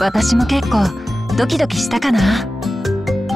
私も結構ドキドキしたかな。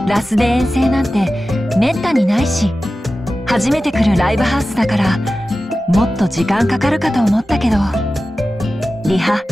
ラスで遠征なんてめったにないし初めて来るライブハウスだからもっと時間かかるかと思ったけど。リハ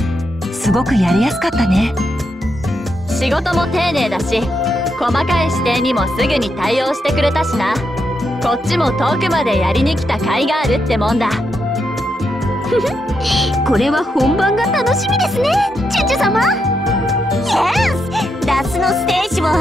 すごくやりやすかったね。仕事も丁寧だし細かい視点にもすぐに対応してくれたしな。こっちも遠くまでやりに来た甲斐があるってもんだ。これは本番が楽しみですねチュチュ様イエス！ラスのステージをオー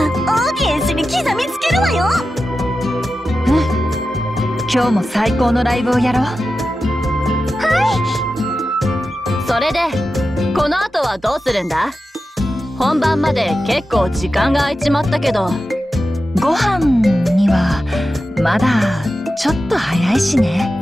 ディエンスに刻みつけるわよ！うん。今日も最高のライブをやろう。はい。それでこの後はどうするんだ？本番まで結構時間が空いちまったけど。ご飯にはまだちょっと早いしね。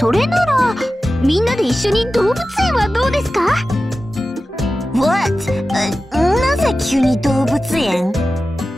それならみんなで一緒に動物園はどうですか？What? なぜ急に動物園？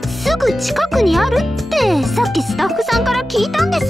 すぐ近くにあるってさっきスタッフさんから聞いたんです。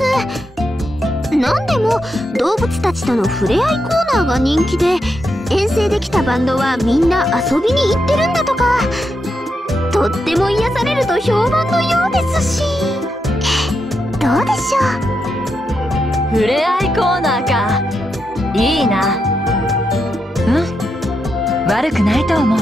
何でも動物たちとの触れ合いコーナーが人気で遠征できたバンドはみんな遊びに行ってるんだとか。とっても癒されると評判のようですし。どうでしょう？触れ合いコーナーか。いいな。うん悪くないと思う。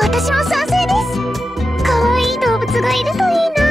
私も賛成です。可愛い動物がいるといいな。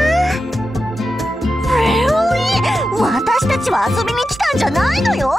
Really? 私たちは遊びに来たんじゃないのよ。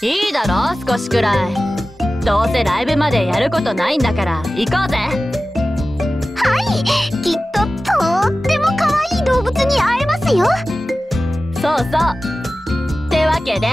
いいだろ少しくらい。どうせライブまでやることないんだから行こうぜ。はい。きっととっても可愛い動物に会えますよ。そうそう。ってわけで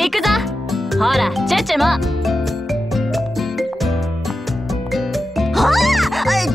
行くぞ。ほらチュチュもほら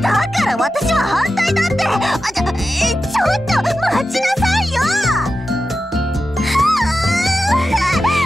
だから私は反対だって。あちょちょっと待ちなさいよ。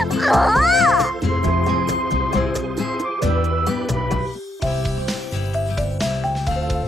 も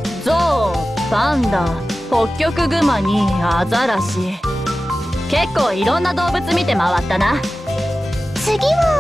うゾウパンダホッキョクグマにアザラシ。結構いろんな動物見て回ったな。次は？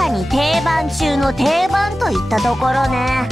ねまさに定番中の定番といったところね。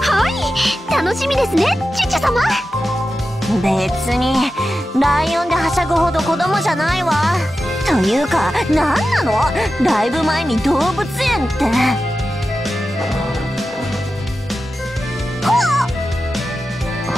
はい楽しみですねチュチュ様。別にライオンではしゃぐほど子供じゃないわ。というか何なの？ライブ前に動物園って。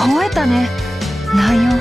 吠えたねライオン。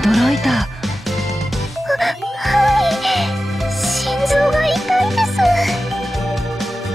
驚いた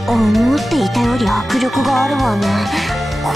思っていたより迫力があるわね。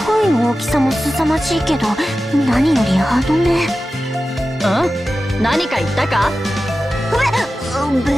声の大きさも凄まじいけど何よりあの目うん？何か言ったか？べ別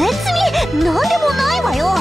に何でもないわよ。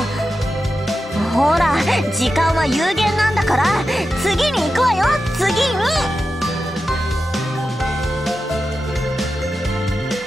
ほら時間は有限なんだから次に行くわよ。次に。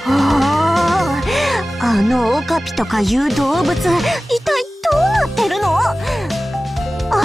ああのオカピとかいう動物一体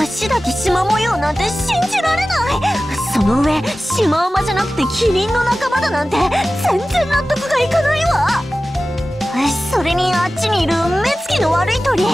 足だけ縞模様なんて信じられない。その上シマウマじゃなくてキリンの仲間だなんて全然納得がいかないわ。それにあっちにいる目つきの悪い鳥。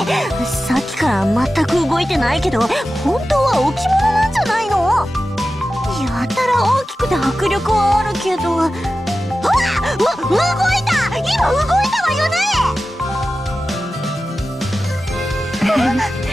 さっきから全く動いてないけど本当は置物なんじゃないの？やたら大きくて迫力はあるけど。あわ動いた！今動いたわよね！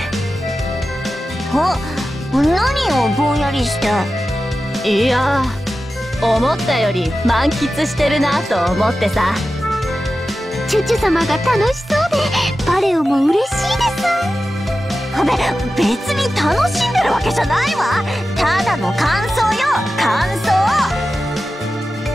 あ何をぼんやりして？いや思ったより満喫してるなと思ってさ。チュチュ様が楽しそうでパレオも嬉しいです。べ別に楽しんでるわけじゃないわ。ただの感想よ感想。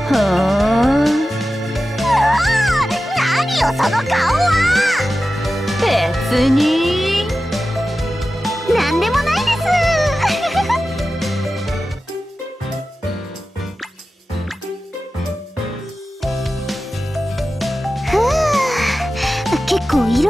ふーん何よその顔は。別に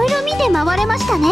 いろ見て回れましたね。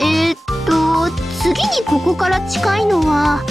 えー、っと次にここから近いのは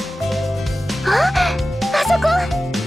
ああそこ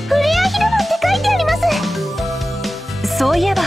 フレア広場って書いてあります。そういえば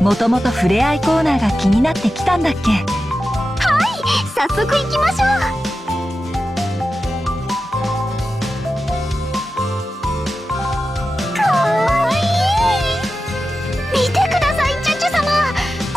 もともとふれあいコーナーが気になってきたんだっけ。はい早速行きましょう。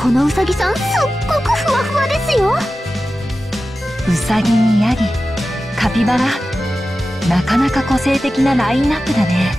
このうさぎさんすっごくふわふわですよ。ウサギにヤギカピバラなかなか個性的なラインナップだね。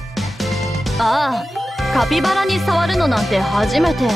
ああカピバラに触るのなんて初めて。うん？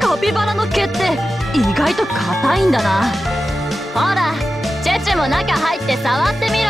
カピバラの毛って意外と硬いんだな。ほらチェチュも中入って触ってみろよ。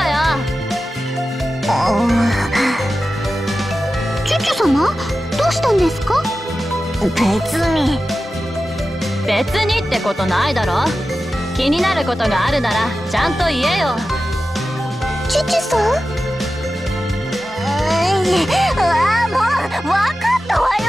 チュチュ様どうしたんですか？別に。別にってことないだろ。気になることがあるならちゃんと言えよ。チュチュさん？うわもう分かったわよ。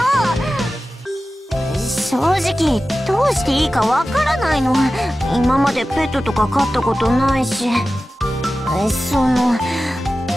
正直どうしていいかわからないの。今までペットとか飼ったことないし。その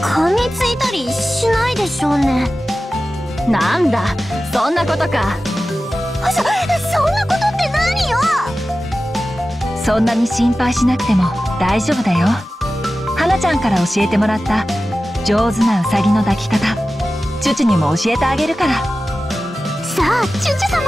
噛みついたりしないでしょうね。なんだそんなことかそそんなことって何よ？そんなに心配しなくても大丈夫だよ。花ちゃんから教えてもらった。上手なウサギの抱き方。チュチュにも教えてあげるから。さあチュチュ様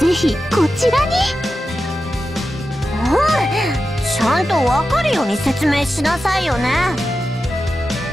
ぜひこちらに。うんちゃんとわかるように説明しなさいよね。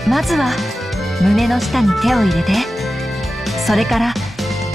まずは胸の下に手を入れて。それから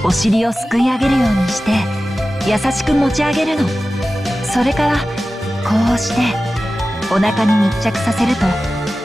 お尻をすくい上げるようにして優しく持ち上げるの。それからこうしてお腹に密着させると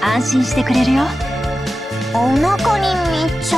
安心してくれるよ。お腹に密着。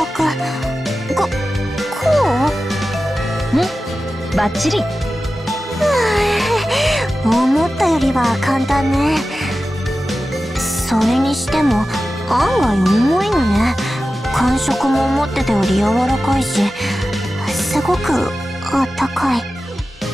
ここバッチリ。う思ったよりは簡単ね。それにしても案外重いのね。感触も思ってたより柔らかいしすごくあったかい。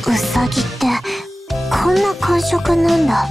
うさぎってこんな感触なんだ。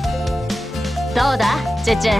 どうだチュチュ。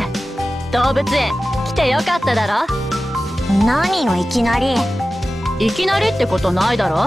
動物園来てよかっただろ？何よいきなり。いきなりってことないだろ？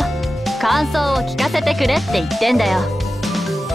感想を聞かせてくれって言ってんだよ。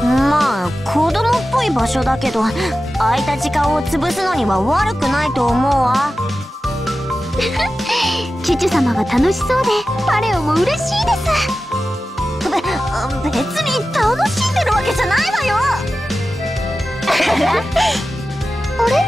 まあ子供っぽい場所だけど空いた時間を潰すのには悪くないと思うわ チュチュ様が楽しそうでパレオも嬉しいです。べ別に楽しんでるわけじゃないわよ。あれ？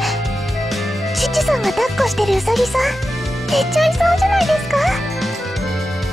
チュチュさんが抱っこしてるウサギさん寝ちゃいそうじゃないですか？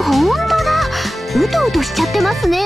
ほんとだ。うとうとしちゃってますね。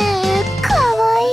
かわい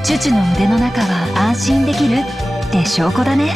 い。チュチュの腕の中は安心できるって証拠だね。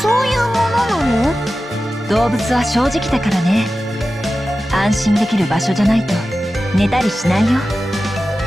そういうものなの動物は正直だからね。安心できる場所じゃないと寝たりしないよ。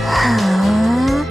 は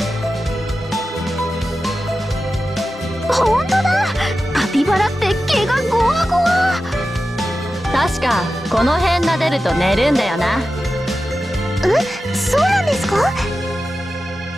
ほんとだ。カピバラって毛がゴワゴワ。確かこの辺撫でると寝るんだよな。え？そうなんですか？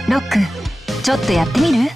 ロックちょっとやってみる？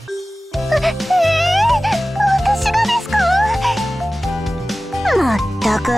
ったく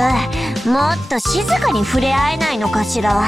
もっと静かに触れ合えないのかしら。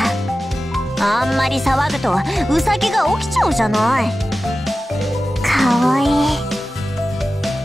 あんまり騒ぐとウサギが起きちゃうじゃない。かわいい。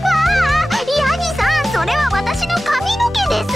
あヤギさんそれは私の髪の毛です。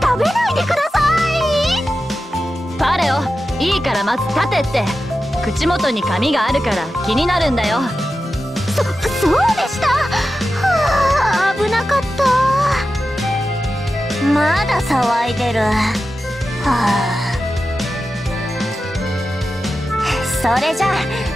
食べないでください。パレオいいからまず立てって。口元に髪があるから気になるんだよ。そそうでしたまだ騒いでる。はあ。それじゃ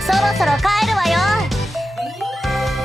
そろそろ帰るわよ。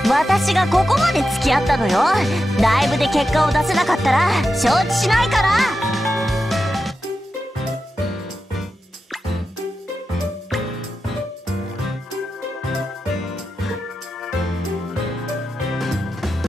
私がここまで付き合ったのよ。ライブで結果を出せなかったら承知しないから。